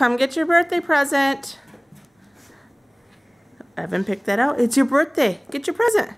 come get your birthday present. Evan picked that out. It's your birthday. Get your present.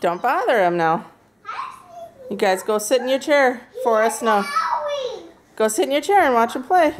Don't bother him now. You guys go sit in your chair for us now. Go sit in your chair and watch him play.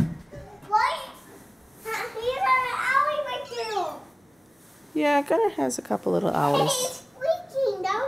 Yeah, Gunner has a couple little owls.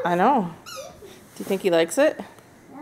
I know. Do you think he likes it?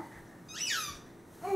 I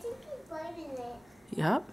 think he's biting it. Yep.